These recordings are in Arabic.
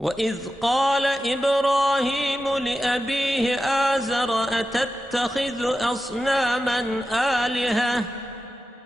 وَإِذْ قَالَ إِبْرَاهِيمُ لِأَبِيهِ آزَرَ أَتَتَّخِذُ أَصْنَامًا آلِهَةً؟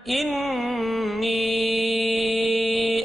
إِنِّي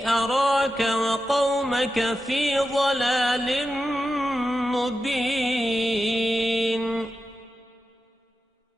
أَرَاكَ وَقَوْمَكَ فِي ضَلَالٍ مُبِينٍ.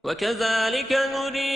وَكَذَلِكَ نُرِي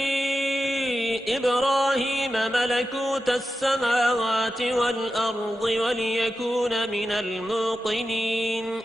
إبراهيم ملكوت السماوات والأرض وليكون من الموقنين.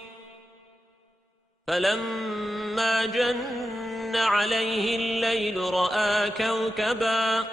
فلما جن عليه الليل رأى كوكبا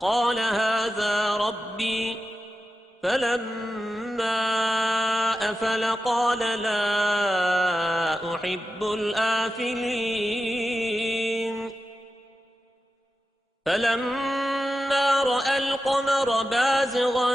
قال هذا ربي. فلما أفل قال لا أحب الآفلين. فلما رأى القمر بازغا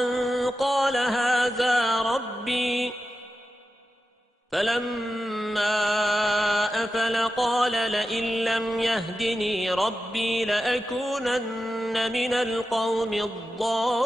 قال هذا ربي. فلما أفل قال لئن لم يهدني ربي لأكونن من القوم الضالين.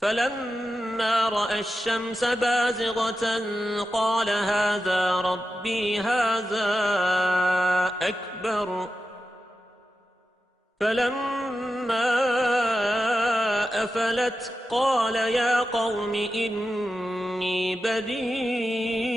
فلما رأى الشمس بازغة قال هذا ربي هذا أكبر فلما أفلت قال يا قوم إني بديء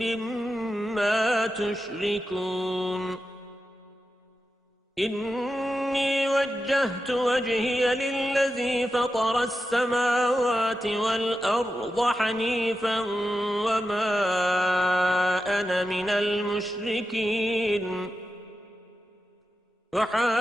مما تشركون إني وجهت وجهي للذي فطر السماوات والأرض حنيفا وما أنا من المشركين وحاجه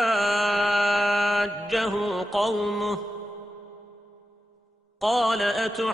قومه قال أتحاجوني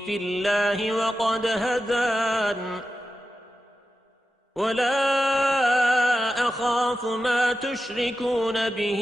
في الله وقد هدان ولا أخاف ما تشركون به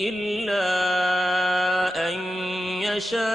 إلا أن يشاء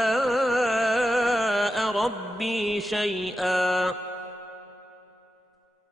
ربي شيئا.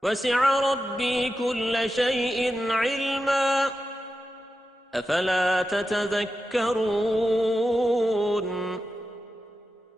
وسع ربي كل شيء علما. أفلا تتذكرون؟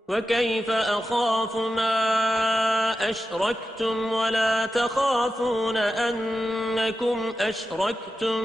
وكيف أخاف ما أشركتم ولا تخافون أنكم أشركتم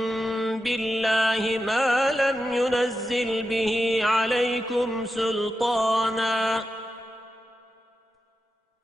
بالله ما لم ينزل به عليكم سلطانا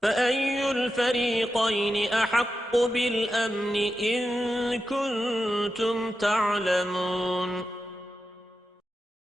فأي الفريقين أحق بالأمن إن كنتم تعلمون